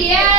Yeah.